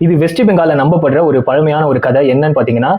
இது வெஸ்ட் பெங்காலில் நம்பப்படுற ஒரு பழமையான ஒரு கதை. என்னன்னு பார்த்தீங்கன்னா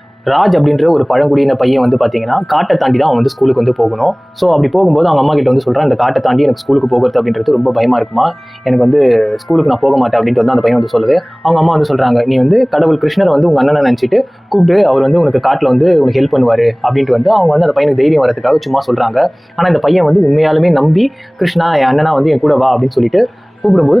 ராஜ் அப்படின்ற ஒரு பழங்குடியின பையன் வந்து பார்த்தீங்கன்னா காட்டை தாண்டி தான் அவன் வந்து ஸ்கூலுக்கு வந்து போகணும். ஸோ அப்படி போகும்போது அவங்க அம்மா கிட்ட வந்து சொல்கிறான் இந்த காட்டை தாண்டி எனக்கு ஸ்கூலுக்கு போகிறது அப்படின்றது ரொம்ப பயமா இருக்குமா? எனக்கு வந்து ஸ்கூலுக்கு நான் போக மாட்டேன் அப்படின்ட்டு வந்து அந்த பையன் வந்து சொல்லுது. அவங்க அம்மா வந்து சொல்கிறாங்க நீ வந்து கடவுள் கிருஷ்ணரை வந்து உங்கள் அண்ணனை நினச்சிட்டு கூப்பிட்டு அவர் வந்து உனக்கு காட்டில் வந்து உனக்கு ஹெல்ப் பண்ணுவார் அப்படின்ட்டு வந்து அவங்க வந்து அந்த பையனுக்கு தைரியம் வரதுக்காக சும்மா சொல்கிறாங்க ஆனால் இந்த பையன் வந்து உண்மையாலுமே நம்பி கிருஷ்ணா என் அண்ணனா வந்து என் கூட வா அப்படின்னு சொல்லிட்டு கூப்பிடும்போது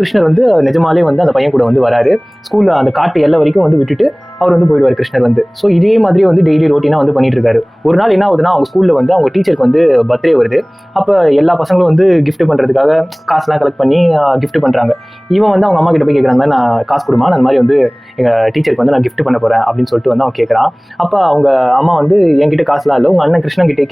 கிருஷ்ணர் வந்து நிஜமாலே வந்து அந்த பையன் கூட வந்து வராரு. ஸ்கூல்ல அந்த காட்டு எல்லை வரைக்கும் வந்து விட்டுட்டு அவர் வந்து போயிடுவார் கிருஷ்ணர் வந்து. ஸோ இதே மாதிரி வந்து டெய்லி ரோட்டீனா வந்து பண்ணிட்டு இருக்காரு. ஒரு நாள் என்ன ஆகுதுன்னா அவங்க ஸ்கூல்ல வந்து அவங்க டீச்சருக்கு வந்து பர்த்டே வருது. அப்போ எல்லா பசங்களும் வந்து கிஃப்ட் பண்றதுக்காக காசுலாம் கலெக்ட் பண்ணி கிஃப்ட் பண்றாங்க. இவன் வந்து அவங்க அம்மா கிட்ட போய் கேட்குறாங்க நான் காசு கொடுமா? நான் அந்த மாதிரி வந்து எங்க டீச்சருக்கு வந்து நான் கிஃப்ட் பண்ண போறேன். அப்படின்னு சொல்லிட்டு வந்து அவன் கேட்குறான் அப்போ அவங்க அம்மா வந்து என்கிட்ட காசுலாம் இல்லை. உங்க அண்ணன் கிருஷ்ணன் கிட்டே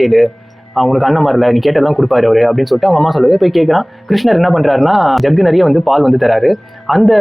கேளு. அவங்களுக்கு அண்ணன் மாதிரில நீ கேட்டதெல்லாம் கொடுப்பாரு அவரு அப்படின்னு சொல்லிட்டு அவங்க அம்மா சொல்லுது. போய் கேட்குறான் கிருஷ்ணர் என்ன பண்றாருன்னா ஜக்கு நிறைய வந்து பால் வந்து தராரு. அந்த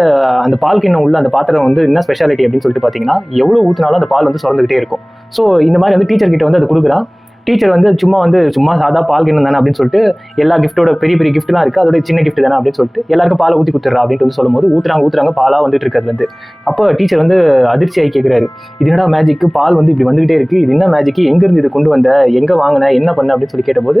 அந்த பால் கிண்ணம் உள்ள அந்த பாத்திரம் வந்து என்ன ஸ்பெஷாலிட்டி அப்படின்னு சொல்லிட்டு பார்த்தீங்கன்னா எவ்வளோ ஊற்றினாலும் அந்த பால் வந்து சுரந்துகிட்டே இருக்கும். ஸோ இந்த மாதிரி வந்து டீச்சர் கிட்ட வந்து அது கொடுக்குறான். டீச்சர் வந்து சும்மா வந்து சும்மா சாதா பால் கிண்ணம் தானே அப்படின்னு சொல்லிட்டு எல்லா கிஃப்ட்டோட பெரிய பெரிய கிஃப்ட்லாம் இருக்கு. அதோட சின்ன கிஃப்ட் தானே அப்படின்னு சொல்லிட்டு எல்லாருக்கும் பாலை ஊற்றி கொடுத்துட்றா அப்படின்னு வந்து சொல்லும்போது ஊத்துறாங்க ஊத்துறாங்க பாலா வந்துட்டு இருக்கிறது வந்து அப்போ டீச்சர் வந்து அதிர்ச்சியாகி கேட்குறாரு இது என்னடா மேஜிக் பால் வந்து இப்படி வந்துகிட்டே இருக்கு. இது என்ன மேஜிக் எங்கேருந்து இது கொண்டு வந்த? எங்க வாங்கின? என்ன பண்ண? அப்படின்னு சொல்லி கேட்டபோது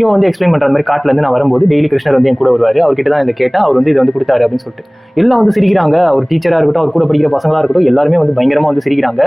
இவன் வந்து எக்ஸ்பிளைன் பண்ற மாதிரி காட்டுல இருந்து நான் வரும்போது டெய்லி கிருஷ்ணர் வந்து என் கூட வருவாரு. அவர்கிட்ட தான் இதை கேட்டால் அவர் வந்து இதை வந்து கொடுத்தாரு அப்படின்னு சொல்லிட்டு. எல்லாம் வந்து சிரிக்கிறாங்க. அவர் டீச்சரா இருக்கட்டும் அவர் கூட படிக்கிற பசங்களா இருக்கட்டும் எல்லாருமே வந்து பயங்கரமா வந்து சிரிக்கிறாங்க.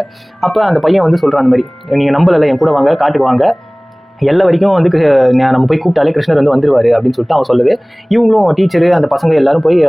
அப்ப அந்த பையன் வந்து சொல்றான் அந்த மாதிரி நீங்க நம்பல என் கூட வாங்க காட்டுக்கு வாங்க. எல்லா வரைக்கும் வந்து நம்ம போய் கூப்பிட்டாலே கிருஷ்ணர் வந்து வந்துருவாரு அப்படின்னு சொல்லிட்டு அவன் சொல்லுது. இவங்களும் டீச்சரு அந்த பசங்க எல்லாரும் போய்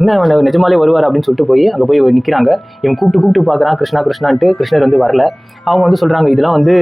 என்ன அவன் நிஜமாலே வருவார் அப்படின்னு சொல்லிட்டு போய் அங்கே போய் நிற்கிறாங்க இவன் கூப்பிட்டு கூப்பிட்டு பார்க்குறான் கிருஷ்ணா கிருஷ்ணான்ட்டு கிருஷ்ணர் வந்து வரல. அவங்க வந்து சொல்கிறாங்க இதெல்லாம் வந்து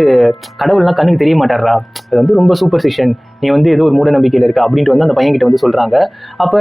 கடவுள்லாம் கண்ணுக்கு தெரிய மாட்டாரா அது வந்து ரொம்ப சூப்பர்சிஷன் நீ வந்து ஏதோ ஒரு மூட நம்பிக்கையில் இருக்க. அப்படின்ட்டு வந்து அந்த பையன்கிட்ட வந்து சொல்கிறாங்க அப்போ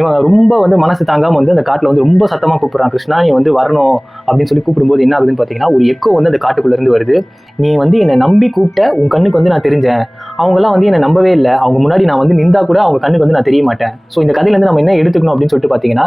இவன் ரொம்ப வந்து மனசு தாங்காம வந்து அந்த காட்டுல வந்து ரொம்ப சத்தமா கூப்பிடுறான். கிருஷ்ணா நீ வந்து வரணும் அப்படின்னு சொல்லி கூப்பிடும்போது என்ன ஆகுதுன்னு பார்த்தீங்கன்னா ஒரு எக்கோ வந்து அந்த காட்டுக்குள்ள இருந்து வருது. நீ வந்து என்னை நம்பி கூப்பிட்ட உன் கண்ணுக்கு வந்து நான் தெரிஞ்சேன். அவங்களாம் வந்து என்னை நம்பவே இல்லை. அவங்க முன்னாடி நான் வந்து நின்றா கூட அவங்க கண்ணுக்கு வந்து நான் தெரிய மாட்டேன். ஸோ இந்த கதையில இருந்து நம்ம என்ன எடுத்துக்கணும் அப்படின்னு சொல்லிட்டு பார்த்தீங்கன்னா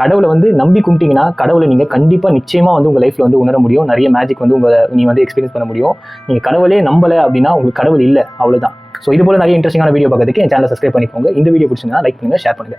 கடவுளை வந்து நம்பி கும்பிட்டீங்கன்னா கடவுளை நீங்க கண்டிப்பா நிச்சயமா வந்து உங்க லைஃப்ல வந்து உணர முடியும். நிறைய மேஜிக் வந்து உங்களை நீ வந்து எக்ஸ்பீரியன்ஸ் பண்ண முடியும். நீங்க கடவுளே நம்பல அப்படின்னா உங்களுக்கு கடவுள் இல்லை. அவ்வளவுதான். ஸோ இது போல நிறைய இன்ட்ரெஸ்டிங்கான வீடியோ பார்க்கறதுக்கு என் சேனலை சப்ஸ்கிரைப் பண்ணிக்கோங்க. இந்த வீடியோ பிடிச்சிங்கன்னா லைக் பண்ணுங்க ஷேர் பண்ணுங்க.